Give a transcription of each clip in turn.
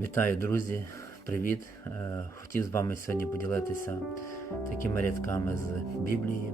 Вітаю, друзі! Привіт! Е, Хотів з вами сьогодні поділитися такими рядками з Біблії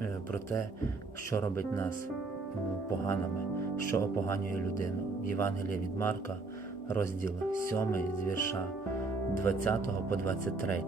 е, про те, що робить нас поганими, що опоганює людину. В Євангелії від Марка, розділ 7 з вірша 20 по 23.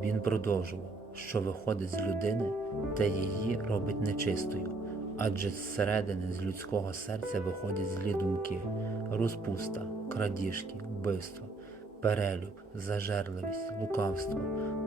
Він продовжував, що виходить з людини, те її робить нечистою, адже зсередини з людського серця виходять злі думки, розпуста, крадіжки, вбивство, перелюб, зажерливість, лукавство,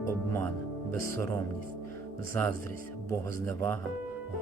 обман, безсоромність, заздрість, богозневага,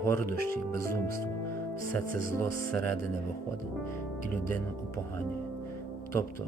гордощі, безумство. Все це зло зсередини виходить і людину опоганює. Тобто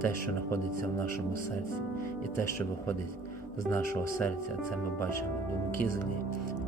те, що знаходиться в нашому серці, і те, що виходить з нашого серця, це ми бачимо думки злі,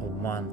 обман,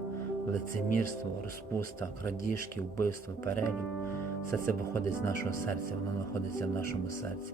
лицемірство, розпуста, крадіжки, вбивство, перелюб. Все це виходить з нашого серця, воно знаходиться в нашому серці.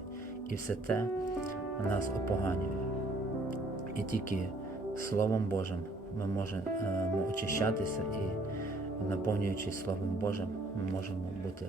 І все те нас опоганює. І тільки Словом Божим ми можемо очищатися і, наповнюючись Словом Божим, ми можемо бути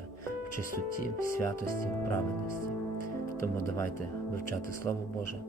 в чистоті, в святості, в праведності. Тому давайте вивчати Слово Боже,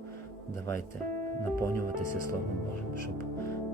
давайте наповнюватися Словом Божим, щоб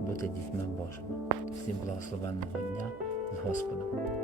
бути дітьми Божими. Всім благословенного дня з Господом.